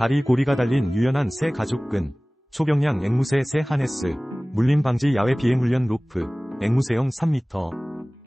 다리 고리가 달린 유연한 새 가죽끈, 초경량 앵무새 새 하네스, 물림 방지 야외 비행 훈련 로프, 앵무새용 3m,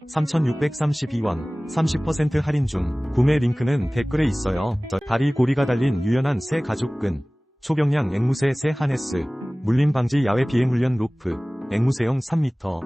3,632원, 30% 할인 중, 구매 링크는 댓글에 있어요. 다리 고리가 달린 유연한 새 가죽끈, 초경량 앵무새 새 하네스, 물림 방지 야외 비행 훈련 로프, 앵무새용 3m,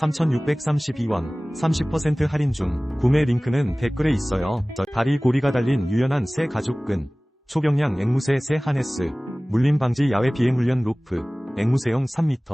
3,632원, 30% 할인 중, 구매 링크는 댓글에 있어요. 다리 고리가 달린 유연한 새 가죽끈, 초경량 앵무새 새 하네스, 물림 방지 야외 비행훈련 로프, 앵무새용 3m,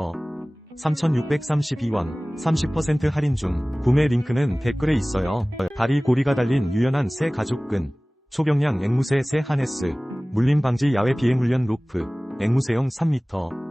3,632원, 30% 할인 중, 구매 링크는 댓글에 있어요. 다리 고리가 달린 유연한 새 가죽끈, 초경량 앵무새 새 하네스, 물림 방지 야외 비행훈련 로프, 앵무새용 3m,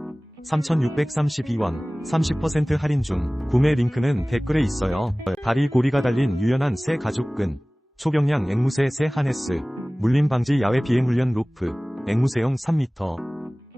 3,632원, 30% 할인 중, 구매 링크는 댓글에 있어요. 다리 고리가 달린 유연한 새 가죽끈, 초경량 앵무새 새 하네스, 물림 방지 야외 비행 훈련 로프, 앵무새용 3m,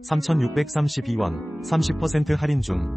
3,632원, 30% 할인 중,